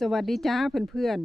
สวัสดีจ้าเพื่อน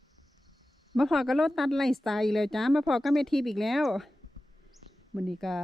ๆ มาพอกับรถตัดไล่สไตล์อีกแล้วจ้ามาพอก็ไม่ทีบอีกแล้วมันนี้ก็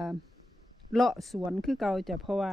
เลาะสวนคือเก่าจ้ะเพราะว่า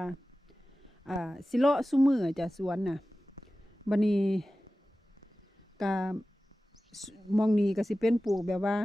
อ่าสิเลาะสุมือจ้ะสวนน่ะบันนี้ก็มองนี้ก็สิเป็นปลูกแบบว่า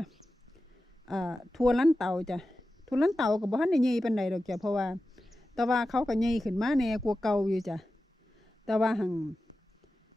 อ่าทัวลันเต่าจ้ะทัวลันเต่ากับบ้านในใหญ่ปานใดดอกจ้ะเพราะว่า แต่ว่าเขาก็ใหญ่ขึ้นมาแน่กว่าเก่าอยู่จ้ะแต่ว่าหัง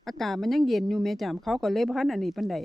อากาศมันยังเย็นอยู่แม่จามเขาก็เลยพันอันนี้ปันใด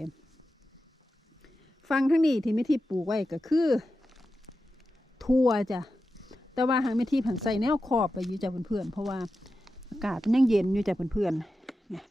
ฟังทั้งนี้ที่ไม่ที่ปลูกไว้ก็คือทั่วจ้ะแต่ว่าหางไม่ที่ผันใส่แนวขอบไปอยู่จ้ะเพื่อนๆเพราะว่าอากาศมันยังเย็นอยู่จ้ะเพื่อนๆเนี่ย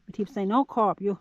ไม่ที่ใส่นอกขอบอยู่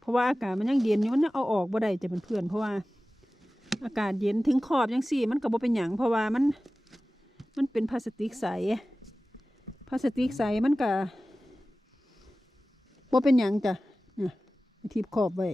เพราะว่าอากาศมันยังเย็นอยู่มันเอาออกบ่ได้จ้ะเพื่อนๆเพราะว่า อากาศเย็นถึงขอบยังสี่ มันก็บ่เป็นหยังเพราะว่ามัน มันเป็นพลาสติกใสพลาสติกใสมันก็ ว่าเป็นหยังจ้ะนี่ทิพขอบไว้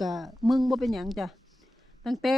กะมึงว่าเป็นหยังจ้ะตั้งแต่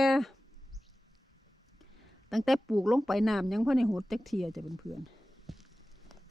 ตั้งแต่ปลูกลงไปน้ำยังพ่อในหดแตกเทียจะเป็นเพื่อน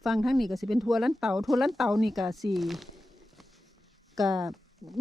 ฟังทั้งนี้ก็สิเป็นทัวลันเตาทัวลันเตานี่ก็สี่กะ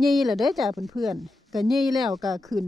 ยี่แหละเด้อจ้ะเพื่อนๆกะยี่แล้วกะขึ้น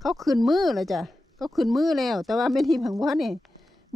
เขาขึ้นมือแล้วจ้ะเขาขึ้นมือแล้ว แต่ว่าเป็นทีมของบ้านเนี่ย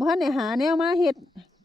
บ้านเนี่ยหาแนวมาเฮ็ด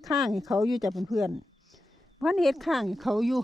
ข้างให้เขาอยู่จ้ะเพื่อนๆพันเฮ็ดข้างให้เขาอยู่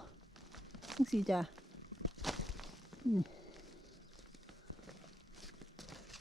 จังสิจ้ะ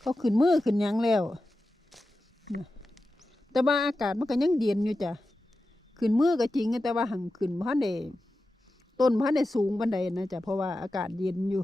เขาขึ้นมือขึ้นยังแล้วแต่ว่าอากาศมันก็ยังเย็นอยู่จ้ะขึ้นมือก็จริงแต่ว่าหังขึ้นพันเดต้นพันเดสูงบันไดนะจ้ะเพราะว่าอากาศเย็นอยู่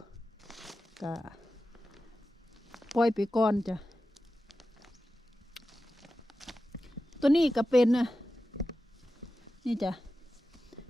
ก็ปล่อยไปก่อนจ้ะตัวนี้ก็เป็นนะ นี่จ้ะ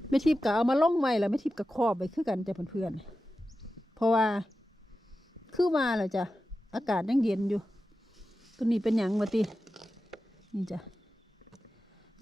ไม่ทิพย์ก็เอามาล่องไว้แล้วไม่ทิพย์ก็ครอบไปคือกันจ้ะเพื่อนๆเพราะว่าคือมาแล้วจ้ะอากาศยังเย็นอยู่ ตัวนี้เป็นหยังวะตินี่จ้ะ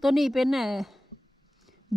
ตัวนี้เป็นแหน่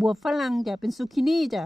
บวบฝรั่งจ้ะเป็นซูกินี่จ้ะ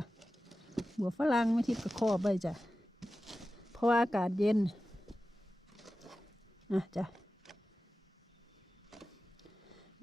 บวบฝรั่งไม่ทิพย์ก็ครอบไว้จ้ะเพราะว่าอากาศเย็นนะจ้ะ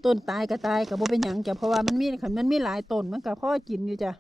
ต้นตายก็ตายกับบ่เป็นหยังจ้ะเพราะว่ามันมีขันมันมีหลายต้นมันก็พ่อกินอยู่จ้ะ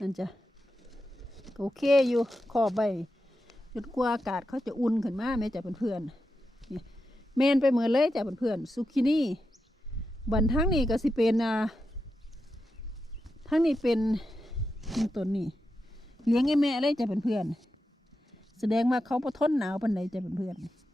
นั่นจ้ะโอเคอยู่ขอบใบจนกลัวอากาศเขาจะอุ่นขึ้นมาแม่จ้ะเพื่อนๆนี่เมนไปเหมือนเลยจ้ะเพื่อนๆซุกินี่บันทั้งนี้ก็สิเป็นอ่าทั้งนี้เป็นต้นนี้เลี้ยงไอ้แม่เลยจ้ะเพื่อนๆแสดงว่าเขาพอทนหนาวปันไหนจ้ะเพื่อนๆ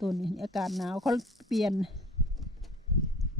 ตัวนี้อากาศหนาวเขาเปลี่ยน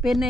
เป็นใน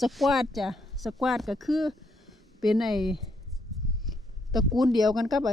สควอตจ้ะสควอตก็คือเป็นไอตระกูลเดียวกันกับไอ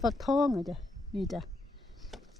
ฟักทองอะจ้ะนี่จ้ะ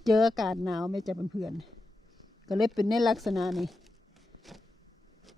เจออากาศหนาวไม่จ้ะเพื่อนๆก็เลยเป็นในลักษณะนี้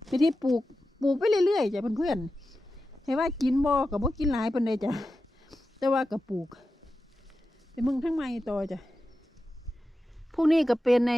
วิธีปลูกปลูกไปเรื่อยๆจ้ะเพื่อนๆให้ว่ากินบ่กับบ่กินหลายปานใดจ้ะแต่ว่าก็ปลูกไปมึงทั้งไม้ต่อจ้ะ พวกนี้ก็เป็นใน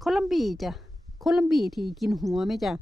โคลัมบีจ้ะโคลัมบีที่กินหัวไหมจ้ะ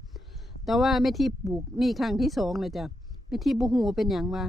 แต่ว่าไม่ที่ปลูกนี่ครั้งที่สองเลยจ้ะไม่ที่บูหูเป็นอย่างว่า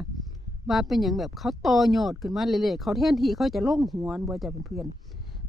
ว่าเป็นอย่างแบบเขาตอยอดขึ้นมาเรื่อยๆเขาแท่นที่เขาจะล่งหัวบ่จ้ะเพื่อน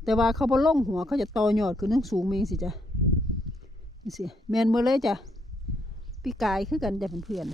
แต่ว่าเขาพอล่งหัวเขาจะตอยอดขึ้นทั้งสูงเองสิจ้ะนี่สิแมนเมื่อเลยจ้ะปีกายคือกันจ้ะเพื่อน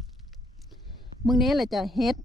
ๆมึงนี้แหละจ้ะเฮ็ด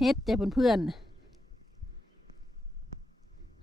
เฮ็ดจ้ะเพื่อนๆ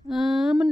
เออมัน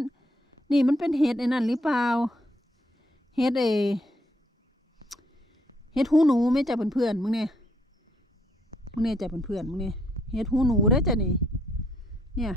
นี่มันเป็นเห็ดไอ้นั่นหรือเปล่า เห็ดไอ้เห็ดหูหนูไม่จ้ะเพื่อนๆมึงเนี่ยมึงเนี่ยจ้ะเพื่อนๆมึงเนี่ยเห็ดหูหนูได้จ้ะนี่ เนี่ย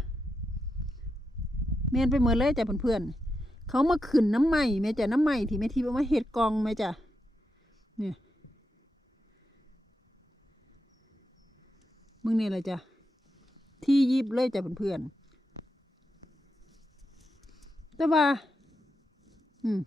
เมนไปเหมือนเลยจ้ะเพื่อนๆเขามาขึ้นน้ำไหม่แม่จ้ะน้ำไหม่ที่แม่ที่เอามาเห็ดกองแม่จ้ะเนี่ยมึงเนี่เลยจ้ะ ที่ยิบเลยจ้ะเพื่อนๆแต่ว่า อืม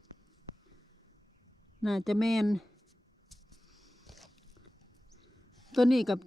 น่าจะแมน ตัวนี้กับ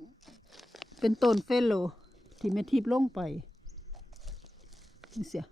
เป็นต้นเฟลโล ที่แม่ทิพย์ลงไปเสีย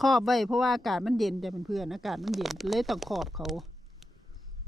ขอบไว้เพราะว่าอากาศมันเย็นจ้ะเพื่อนๆอากาศมันเย็นเลยต้องขอบเขา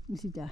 นี่สิจ้ะ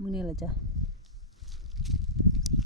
มึงนี่แหละจ้ะ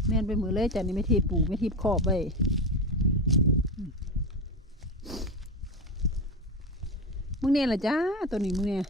แม่นไปมือเลยจ้ะนี่ไม่ทีปูไม่ทีขอบไว้อืมมึงเนี่ยละจ้าตัวนี้มึงเนี่ย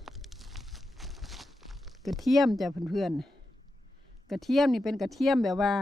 กระเทียมจ้ะเพื่อนๆกระเทียมนี่เป็นกระเทียมแบบว่า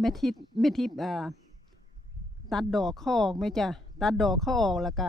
แม่ทิพแม่ทิพอ่า ตัดดอกขาอออกไหมจ้ะตัดดอกขาอออกแล้วก็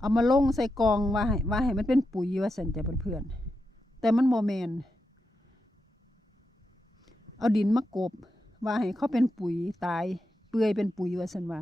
เอามาลงใส่กองว่าให้ว่าให้มันเป็นปุ๋ยว่าสันจ้ะเพื่อนๆแต่มันโมแมน เอาดินมากบ ว่าให้เขาเป็นปุ๋ยตาย เปื่อยเป็นปุ๋ยว่าสันว่า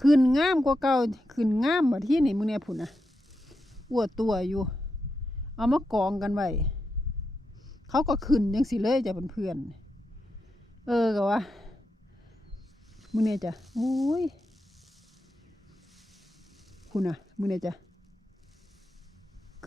ขึ้นง่ามกว่าเก่าขึ้นง่ามกว่าที่นี่มึงเนี่ยพุ่นนะอ้วตัวอยู่ เอามากองกันไว้เขาก็ขึ้นยังสิเลยจะเพื่อน เออก็ว่ามึงเนี่ยจ้ะโอ้ยคุณน่ะมึงเนี่ยจ้ะ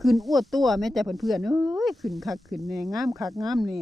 ขึ้นอ้วตัวแม่จ้ะเพื่อนเอ้ยขึ้นคักขึ้นแน่งามคักงามแน่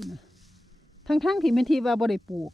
พุ่นะทั้งๆที่ม่นที่ว่าบ่ได้ปลูก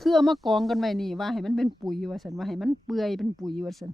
คือเอามากองกันไว้นี่ว่าให้มันเป็นปุ๋ยว่าสันว่าให้มันเปื่อยเป็นปุ๋ยว่าสัน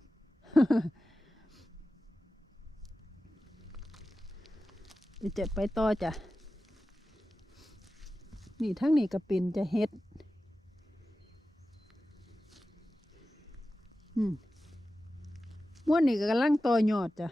เดี๋ยวจะไปต่อจ้ะ นี่ทั้งนี้ก็เป็นจะเฮ็ด อืมม้วนนี่ก็กำลังต่อยอดจ้ะ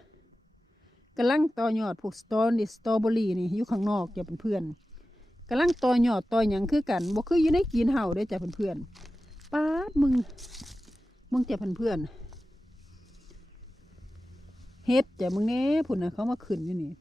กำลังต่อยอดพวกสตอนี่สตรอเบอรี่นี่อยู่ข้างนอกจะเป็นเพื่อน กำลังต่อยอดต่อหยังคือกันบ่คืออยู่ในกินเห่าได้จ้ะเพื่อนๆป้าดมึงมึงจ้ะเพื่อนๆเฮ็ดจ้ะมึงแน่พุ่นน่ะเขามาขึ้นอยู่นี่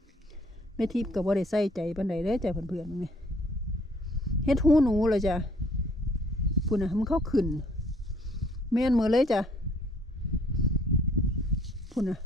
แม่ทิพย์ก็บ่ได้ใส่ใจปานใดเด้จ้ะเพื่อนๆมึงนี่เฮ็ดหูหนูเลยจ้ะพุ่นน่ะมันเข้าขึ้นแม่นมือเลยจ้ะพุ่นน่ะ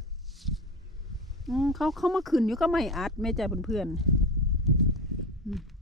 อืมเขาเขามาขึ้นอยู่ก็ไม่อัดแม่จ้ะเพื่อนๆ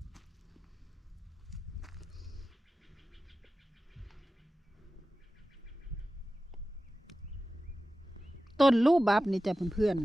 ต้นลูกบับนี่จ้ะเพื่อน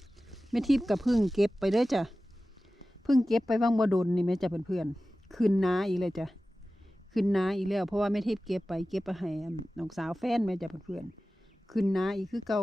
ๆแม่ทิพย์กับพึ่งเก็บไปเด้จ้ะพึ่งเก็บไปว่างบ่โดนนี่แม่จ้ะเพื่อนๆขึ้นน้าอีกเลยจ้ะขึ้นน้าอีกแล้ว เพราะว่าแม่ทิพย์เก็บไปเก็บไปให้น้องสาวแฟนแม่จ้ะเพื่อนๆขึ้นน้าอีกคือเก่า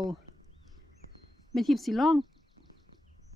แม่ทิพย์สิล่อง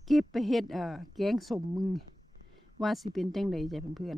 เก็บไปเฮ็ดเอ่อแกงสมมึงว่าสิเป็นจังไดจ้ะเพื่อน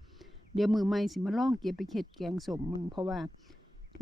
ๆเดี๋ยวมือใหม่สิมาล่องเก็บไปเฮ็ดแกงสมมึงเพราะว่า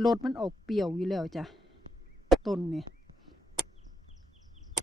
รสมันออกเปรี้ยวอยู่แล้วจ้ะต้นเนี่ย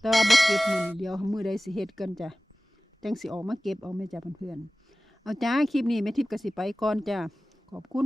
แต่ว่าบ่เก็บมือเดียวมือใดสิเฮ็ดกันจ้ะจังสิออกมาเก็บเอาแม่จ้ะเพื่อนๆเอาจ้าคลิปนี้แม่ทิพย์ก็สิไปก่อนจ้ะขอบคุณ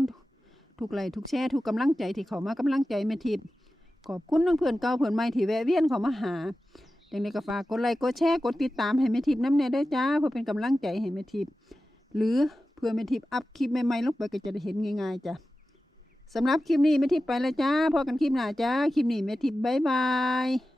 ทุกไลค์ทุกแชร์ทุกกำลังใจที่เขามากำลังใจแม่ทิพย์ขอบคุณทั้งเพื่อนเก่าเพื่อนใหม่ที่แวะเวียนเขามาหาจังในก็ฝากกดไลค์กดแชร์กดติดตามให้แม่ทิพย์น้ำแน่ได้จ้าเพื่อเป็นกำลังใจให้แม่ทิพย์หรือเพื่อแม่ทิพย์อัพคลิปใหม่ๆลงไปก็จะได้เห็นง่ายๆจ้ะสำหรับคลิปนี้แม่ทิพย์ไปแล้วจ้าพอกันคลิปหน้าจ้าคลิปนี้แม่ทิพย์บายบาย